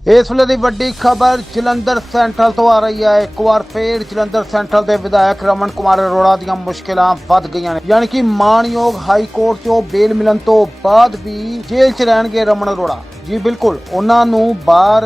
ਇਸ ਵੇਲੇ ਦੀ ਵੱਡੀ ਖਬਰ ਜਲੰਧਰ ਸੈਂਟਰਲ ਤੋਂ ਆ ਰਹੀ ਹੈ। ਇੱਕ ਵਾਰ ਫੇਰ ਜਲੰਧਰ ਸੈਂਟਰਲ ਦੇ ਵਿਧਾਇਕ ਰਮਨ ਕੁਮਾਰ ਅਰੋੜਾ ਦੀਆਂ ਮੁਸ਼ਕਿਲਾਂ ਵੱਧ ਗਈਆਂ ਨੇ। ਯਾਨੀ ਕਿ ਮਾਨਯੋਗ ਹਾਈ ਕੋਰਟ 'ਚੋਂ ਬੇਲ ਮਿਲਣ ਤੋਂ ਬਾਅਦ ਵੀ ਜੇਲ੍ਹ 'ਚ ਰਹਿਣਗੇ ਰਮਨ ਅਰੋੜਾ। ਜੀ ਬਿਲਕੁਲ, ਉਹਨਾਂ ਨੂੰ ਬਾਹਰ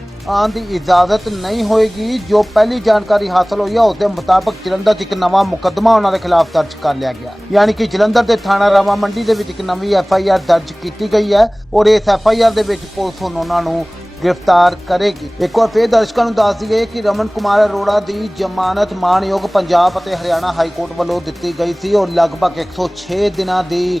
ਆਉਣ ਦੀ ਇਜਾਜ਼ਤ ਨਹੀਂ ਹੋਏਗੀ। ਜੋ ਪਹਿਲੀ ਜਾਣਕਾਰੀ ਹਾਸਲ ਹੋਈ ਹੈ, ਉਸ ਦੇ ਮੁਤਾਬਕ ਜਲੰਧਰ 'ਚ ਇੱਕ ਨਵਾਂ ਮੁਕੱਦਮਾ ਉਹਨਾਂ ਦੇ ਖਿਲਾਫ ਦਰਜ ਕਰ ਲਿਆ ਗਿਆ। ਯਾਨੀ ਕਿ ਜਲੰਧਰ ਦੇ ਥਾਣਾ ਰਾਮਾ ਮੰਡੀ ਦੇ ਵਿੱਚ ਇੱਕ ਨਵੀਂ ਐਫ ਆਈ ਆਰ ਦਰਜ ਕੀਤੀ ਗਈ ਹੈ ਔਰ ਇਸ ਐਫ ਆਈ ਆਰ ਦੇ ਵਿੱਚ ਪੁਲਿਸ ਹੁਣ ਉਹਨਾਂ ਨੂੰ ਗ੍ਰਿਫਤਾਰ ਕਰੇਗੀ। ਇੱਕ ਵਾਰ ਫੇਰ ਦਰਸ਼ਕਾਂ ਨੂੰ ਦੱਸ ਦਈਏ ਕਿ ਰਮਨ ਕੁਮਾਰ ਅਰੋੜਾ ਦੀ ਜ਼ਮਾਨਤ ਮਾਣਯੋਗ ਪੰਜਾਬ ਅਤੇ ਹਰਿਆਣਾ ਹਾਈ ਕੋਰਟ ਵੱਲੋਂ ਦਿੱਤੀ ਗਈ ਸੀ। ਔਰ ਲਗਭਗ 106 ਦਿਨਾਂ ਦੀ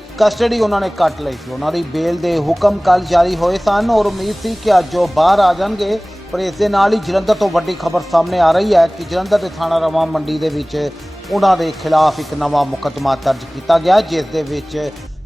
ਕਸਟਡੀ ਉਹਨਾਂ ਨੇ ਕੱਟ ਲਈ ਸੀ। ਉਹਨਾਂ ਦੀ ਬੇਲ ਦੇ ਹੁਕਮ ਕੱਲ ਜਾਰੀ ਹੋਏ ਸਨ ਔਰ ਉਮੀਦ ਸੀ ਕਿ ਅੱਜ ਉਹ ਬਾਹਰ ਆ ਜਾਣਗੇ। ਪਰ ਇਸ ਦੇ ਨਾਲ ਹੀ ਜਲੰਧਰ ਤੋਂ ਵੱਡੀ ਖਬਰ ਸਾਹਮਣੇ ਆ ਰਹੀ ਹੈ ਕਿ ਜਲੰਧਰ ਦੇ ਥਾਣਾ ਰਵਾ ਮੰਡੀ ਦੇ ਵਿੱਚ ਉਹਨਾਂ ਦੇ ਖਿਲਾਫ ਇੱਕ ਨਵਾਂ ਮੁਕੱਦਮਾ ਦਰਜ ਕੀਤਾ ਗਿਆ, ਜਿਸ ਦੇ ਵਿੱਚ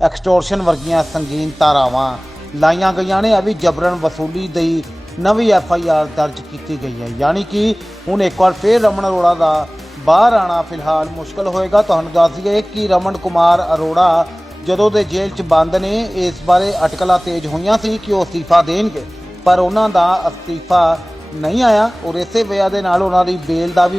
ਐਕਸਟੋਰਸ਼ਨ ਵਰਗੀਆਂ ਸੰਗੀਨ ਧਾਰਾਵਾਂ ਲਾਈਆਂ ਗਈਆਂ ਨੇ। ਇਹ ਵੀ ਜਬਰਨ ਵਸੂਲੀ ਦੀ ਨਵੀਂ ਐਫ ਆਈ ਆਰ ਦਰਜ ਕੀਤੀ ਗਈ ਹੈ। ਯਾਨੀ ਕਿ ਹੁਣ ਇੱਕ ਵਾਰ ਫੇਰ ਰਮਨ ਅਰੋੜਾ ਦਾ ਬਾਹਰ ਆਣਾ ਫਿਲਹਾਲ ਮੁਸ਼ਕਲ ਹੋਏਗਾ। ਤੁਹਾਨੂੰ ਦੱਸ ਦਈਏ ਕਿ ਰਮਨ ਕੁਮਾਰ ਅਰੋੜਾ ਜਦੋਂ ਦੇ ਜੇਲ੍ਹ 'ਚ ਬੰਦ ਨੇ, ਇਸ ਬਾਰੇ ਅਟਕਲਾਂ ਤੇਜ਼ ਹੋਈਆਂ ਸੀ ਕਿ ਉਹ ਅਸਤੀਫਾ ਦੇਣਗੇ। ਪਰ ਉਹਨਾਂ ਦਾ ਅਸਤੀਫਾ ਨਹੀਂ ਆਇਆ ਔਰ ਇਸੇ ਵਜ੍ਹਾ ਦੇ ਨਾਲ ਉਹਨਾਂ ਦੀ ਬੇਲ ਦਾ ਵੀ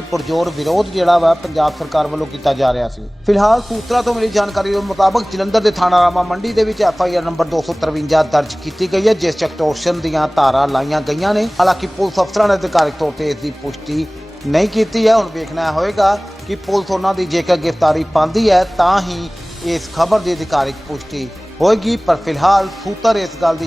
ਪੁਰਜ਼ੋਰ ਵਿਰੋਧ ਜਿਹੜਾ ਵਾ ਪੰਜਾਬ ਸਰਕਾਰ ਵੱਲੋਂ ਕੀਤਾ ਜਾ ਰਿਹਾ ਸੀ। ਫਿਲਹਾਲ ਸੂਤਰਾਂ ਤੋਂ ਮਿਲੀ ਜਾਣਕਾਰੀ ਦੇ ਮੁਤਾਬਕ ਜਲੰਧਰ ਦੇ ਥਾਣਾ ਰਾਮਾ ਮੰਡੀ ਦੇ ਵਿੱਚ ਐਫ ਆਈ ਆਰ ਨੰਬਰ 253 ਦਰਜ ਕੀਤੀ ਗਈ ਹੈ, ਜਿਸ 'ਚ ਐਕਟੋਰਸ਼ਨ ਦੀਆਂ ਧਾਰਾਂ ਲਾਈਆਂ ਗਈਆਂ ਨੇ। ਹਾਲਾਂਕਿ ਪੁਲਿਸ ਅਫਸਰਾਂ ਨੇ ਅਧਿਕਾਰਿਕ ਤੌਰ ਤੇ ਇਸ ਦੀ ਪੁਸ਼ਟੀ ਨਹੀਂ ਕੀਤੀ ਹੈ। ਹੁਣ ਵੇਖਣਾ ਹੋਏਗਾ ਕਿ ਪੁਲਿਸ ਉਹਨਾਂ ਦੀ ਜੇਕਰ ਗ੍ਰਿਫਤਾਰੀ ਪਾਉਂਦੀ ਹੈ, ਤਾਂ ਹੀ ਇਸ ਖਬਰ ਦੀ ਅਧਿਕਾਰਿਕ ਪੁਸ਼ਟੀ ਹੋਏਗੀ। ਪਰ ਫਿਲਹਾਲ ਸੂਤਰ ਇਸ ਗੱਲ ਦੀ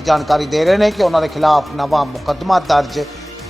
ਜਾਣਕਾਰੀ ਦੇ ਰਹੇ ਨੇ ਕਿ ਉਹਨਾਂ ਦੇ ਖਿਲਾਫ ਨਵਾਂ ਮੁਕੱਦਮਾ ਦਰਜ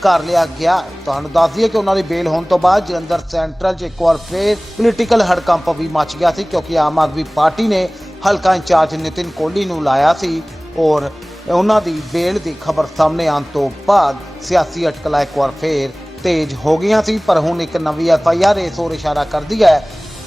ਕਰ ਲਿਆ ਗਿਆ ਹੈ। ਤੁਹਾਨੂੰ ਦੱਸ ਦਈਏ ਕਿ ਉਹਨਾਂ ਦੀ ਬੇਲ ਹੋਣ ਤੋਂ ਬਾਅਦ ਜਲੰਧਰ ਸੈਂਟਰਲ 'ਚ ਇੱਕ ਵਾਰ ਫੇਰ ਪੋਲੀਟੀਕਲ ਹੜਕੰਪ ਵੀ ਮਚ ਗਿਆ ਸੀ ਕਿਉਂਕਿ ਆਮ ਆਦਮੀ ਪਾਰਟੀ ਨੇ ਹਲਕਾ ਇੰਚਾਰਜ ਨਿਤਿਨ ਕੋਹਲੀ ਨੂੰ ਲਾਇਆ ਸੀ ਔਰ ਉਹਨਾਂ ਦੀ ਬੇਲ ਦੀ ਖਬਰ ਸਾਹਮਣੇ ਆਉਣ ਤੋਂ ਬਾਅਦ ਸਿਆਸੀ ਅਟਕਲਾਂ ਇੱਕ ਵਾਰ ਫੇਰ ਤੇਜ਼ ਹੋ ਗਈਆਂ ਸੀ ਪਰ ਹੁਣ ਇੱਕ ਨਵੀਂ ਐਫ ਆਈ ਆਰ ਇਸ ਹੋਰ ਇਸ਼ਾਰਾ ਕਰਦੀ ਹੈ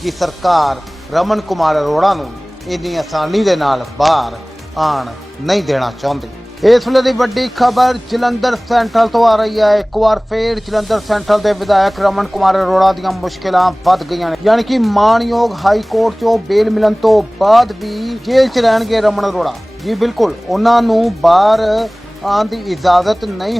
ਕਿ ਸਰਕਾਰ ਰਮਨ ਕੁਮਾਰ ਅਰੋੜਾ ਨੂੰ ਇੰਨੀ ਆਸਾਨੀ ਦੇ ਨਾਲ ਬਾਹਰ ਆਣ ਨਹੀਂ ਦੇਣਾ ਚਾਹੁੰਦੀ ਇਸ ਵੇਲੇ ਦੀ ਵੱਡੀ ਖਬਰ ਜਲੰਧਰ ਸੈਂਟਰਲ ਤੋਂ ਆ ਰਹੀ ਹੈ। ਇੱਕ ਵਾਰ ਫੇਰ ਜਲੰਧਰ ਸੈਂਟਰਲ ਦੇ ਵਿਧਾਇਕ ਰਮਨ ਕੁਮਾਰ ਅਰੋੜਾ ਦੀਆਂ ਮੁਸ਼ਕਿਲਾਂ ਵੱਧ ਗਈਆਂ ਨੇ। ਯਾਨੀ ਕਿ ਮਾਨਯੋਗ ਹਾਈ ਕੋਰਟ 'ਚੋਂ ਬੇਲ ਮਿਲਣ ਤੋਂ ਬਾਅਦ ਵੀ ਜੇਲ੍ਹ 'ਚ ਰਹਿਣਗੇ ਰਮਨ ਅਰੋੜਾ। ਜੀ ਬਿਲਕੁਲ, ਉਹਨਾਂ ਨੂੰ ਬਾਹਰ ਆਉਣ ਦੀ ਇਜਾਜ਼ਤ ਨਹੀਂ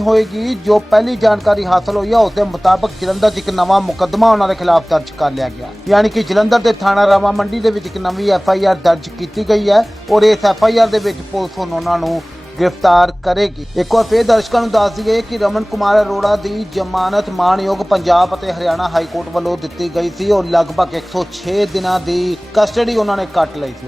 ਹੋਏਗੀ। ਜੋ ਪਹਿਲੀ ਜਾਣਕਾਰੀ ਹਾਸਲ ਹੋਈ ਹੈ, ਉਸ ਦੇ ਮੁਤਾਬਕ ਜਲੰਧਰ 'ਚ ਇੱਕ ਨਵਾਂ ਮੁਕੱਦਮਾ ਉਹਨਾਂ ਦੇ ਖਿਲਾਫ ਦਰਜ ਕਰ ਲਿਆ ਗਿਆ। ਯਾਨੀ ਕਿ ਜਲੰਧਰ ਦੇ ਥਾਣਾ ਰਾਮਾ ਮੰਡੀ ਦੇ ਵਿੱਚ ਇੱਕ ਨਵੀਂ ਐਫ ਆਈ ਆਰ ਦਰਜ ਕੀਤੀ ਗਈ ਹੈ ਔਰ ਇਸ ਐਫ ਆਈ ਆਰ ਦੇ ਵਿੱਚ ਪੁਲਿਸ ਹੁਣ ਉਹਨਾਂ ਨੂੰ ਗ੍ਰਿਫਤਾਰ ਕਰੇਗੀ। ਇੱਕ ਵਾਰ ਫੇਰ ਦਰਸ਼ਕਾਂ ਨੂੰ ਦੱਸ ਦਈਏ ਕਿ ਰਮਨ ਕੁਮਾਰ ਅਰੋੜਾ ਦੀ ਜ਼ਮਾਨਤ ਮਾਣਯੋਗ ਪੰਜਾਬ ਅਤੇ ਹਰਿਆਣਾ ਹਾਈ ਕੋਰਟ ਵੱਲੋਂ ਦਿੱਤੀ ਗਈ ਸੀ ਔਰ ਲਗਭਗ 106 ਦਿਨਾਂ ਦੀ ਕਸਟਡੀ ਉਹਨਾਂ ਨੇ ਕੱਟ ਲਈ ਸੀ।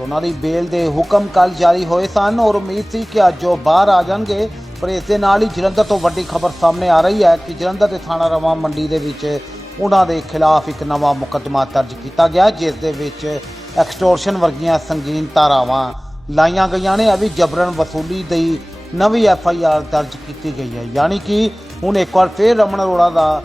ਉਹਨਾਂ ਦੀ ਬੇਲ ਦੇ ਹੁਕਮ ਕੱਲ ਜਾਰੀ ਹੋਏ ਸਨ ਔਰ ਉਮੀਦ ਸੀ ਕਿ ਅੱਜ ਉਹ ਬਾਹਰ ਆ ਜਾਣਗੇ, ਪਰ ਇਸ ਦੇ ਨਾਲ ਹੀ ਜਲੰਧਰ ਤੋਂ ਵੱਡੀ ਖਬਰ ਸਾਹਮਣੇ ਆ ਰਹੀ ਹੈ ਕਿ ਜਲੰਧਰ ਦੇ ਥਾਣਾ ਰਵਾ ਮੰਡੀ ਦੇ ਵਿੱਚ ਉਹਨਾਂ ਦੇ ਖਿਲਾਫ ਇੱਕ ਨਵਾਂ ਮੁਕੱਦਮਾ ਦਰਜ ਕੀਤਾ ਗਿਆ, ਜਿਸ ਦੇ ਵਿੱਚ ਐਕਸਟੋਰਸ਼ਨ ਵਰਗੀਆਂ ਸੰਗੀਨ ਧਾਰਾਵਾਂ ਲਾਈਆਂ ਗਈਆਂ ਨੇ। ਇਹ ਵੀ ਜਬਰਨ ਵਸੂਲੀ ਦੀ ਨਵੀਂ ਐਫ ਆਈ ਆਰ ਦਰਜ ਕੀਤੀ ਗਈ ਹੈ। ਯਾਨੀ ਕਿ ਹੁਣ ਇੱਕ ਵਾਰ ਫੇਰ ਰਮਨ ਅਰੋੜਾ ਦਾ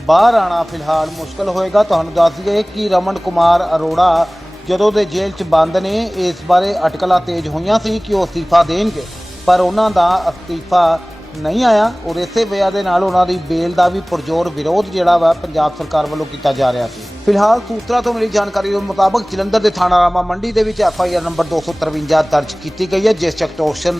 ਬਾਹਰ ਆਣਾ ਫਿਲਹਾਲ ਮੁਸ਼ਕਲ ਹੋਏਗਾ। ਤੁਹਾਨੂੰ ਦੱਸ ਦਈਏ ਕਿ ਰਮਨ ਕੁਮਾਰ ਅਰੋੜਾ ਜਦੋਂ ਦੇ ਜੇਲ੍ਹ 'ਚ ਬੰਦ ਨੇ, ਇਸ ਬਾਰੇ ਅਟਕਲਾਂ ਤੇਜ਼ ਹੋਈਆਂ ਸੀ ਕਿ ਉਹ ਅਸਤੀਫਾ ਦੇਣਗੇ। ਪਰ ਉਹਨਾਂ ਦਾ ਅਸਤੀਫਾ ਨਹੀਂ ਆਇਆ। ਔਰ ਇਸੇ ਵਜ੍ਹਾ ਦੇ ਨਾਲ ਉਹਨਾਂ ਦੀ ਬੇਲ ਦਾ ਵੀ ਪੁਰਜ਼ੋਰ ਵਿਰੋਧ ਜਿਹੜਾ ਵਾ ਪੰਜਾਬ ਸਰਕਾਰ ਵੱਲੋਂ ਕੀਤਾ ਜਾ ਰਿਹਾ ਸੀ। ਫਿਲਹਾਲ ਸੂਤਰਾਂ ਤੋਂ ਮਿਲੀ ਜਾਣਕਾਰੀ ਦੇ ਮੁਤਾਬਕ ਜਲੰਧਰ ਦੇ ਥਾਣਾ ਰਾਮਾ ਮੰਡੀ ਦੇ ਵਿੱਚ ਐਫ ਆਈ ਆਰ ਨੰਬਰ 253 ਦਰਜ ਕੀਤੀ ਗਈ ਹੈ, ਜਿਸ 'ਚ ਐਕਟੋਰਸ਼ਨ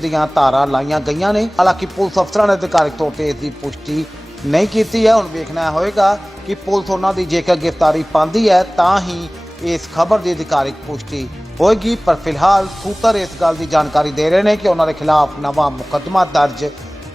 ਦੀਆਂ ਧਾਰਾਂ ਲਾਈਆਂ ਗਈਆਂ ਨੇ। ਹਾਲਾਂਕਿ ਪੁਲਿਸ ਅਫਸਰਾਂ ਨੇ ਅਧਿਕਾਰਿਕ ਤੌਰ ਤੇ ਇਸ ਦੀ ਪੁਸ਼ਟੀ ਨਹੀਂ ਕੀਤੀ ਹੈ। ਹੁਣ ਵੇਖਣਾ ਹੋਏਗਾ ਕਿ ਪੁਲਿਸ ਉਹਨਾਂ ਦੀ ਜੇਕਰ ਗ੍ਰਿਫਤਾਰੀ ਪਾਉਂਦੀ ਹੈ, ਤਾਂ ਹੀ ਇਸ ਖਬਰ ਦੀ ਅਧਿਕਾਰਿਕ ਪੁਸ਼ਟੀ ਹੋਏਗੀ। ਪਰ ਫਿਲਹਾਲ ਸੂਤਰ ਇਸ ਗੱਲ ਦੀ ਜਾਣਕਾਰੀ ਦੇ ਰਹੇ ਨੇ ਕਿ ਉਹਨਾਂ ਦੇ ਖਿਲਾਫ ਨਵਾਂ ਮੁਕੱਦਮਾ ਦਰਜ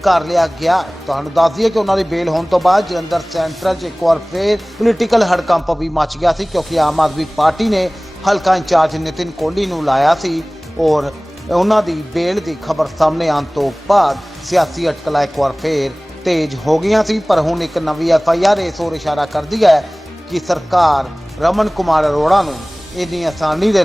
ਕਰ ਲਿਆ ਗਿਆ। ਤੁਹਾਨੂੰ ਦੱਸ ਦਈਏ ਕਿ ਉਹਨਾਂ ਦੀ ਬੇਲ ਹੋਣ ਤੋਂ ਬਾਅਦ ਜਲੰਧਰ ਸੈਂਟਰਲ 'ਚ ਇੱਕ ਵਾਰ ਫੇਰ ਪੋਲੀਟੀਕਲ ਹੜਕੰਪ ਵੀ ਮਚ ਗਿਆ ਸੀ, ਕਿਉਂਕਿ ਆਮ ਆਦਮੀ ਪਾਰਟੀ ਨੇ ਹਲਕਾ ਇੰਚਾਰਜ ਨਿਤਿਨ ਕੋਹਲੀ ਨੂੰ ਲਾਇਆ ਸੀ ਔਰ ਉਹਨਾਂ ਦੀ ਬੇਲ ਦੀ ਖਬਰ ਸਾਹਮਣੇ ਆਉਣ ਤੋਂ ਬਾਅਦ ਸਿਆਸੀ ਅਟਕਲਾਂ ਇੱਕ ਵਾਰ ਫੇਰ ਤੇਜ਼ ਹੋ ਗਈਆਂ ਸੀ, ਪਰ ਹੁਣ ਇੱਕ ਨਵੀਂ ਐਫ ਆਈ ਆਰ ਇਸ ਹੋਰ ਇਸ਼ਾਰਾ ਕਰਦੀ ਹੈ ਕਿ ਸਰਕਾਰ ਰਮਨ ਕੁਮਾਰ ਅਰੋੜਾ ਨੂੰ ਇੰਨੀ ਆਸਾਨੀ ਦੇ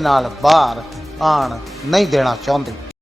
ਨਾਲ ਬਾਹਰ ਆਣ ਨਹੀਂ ਦੇਣਾ ਚਾਹੁੰਦੀ।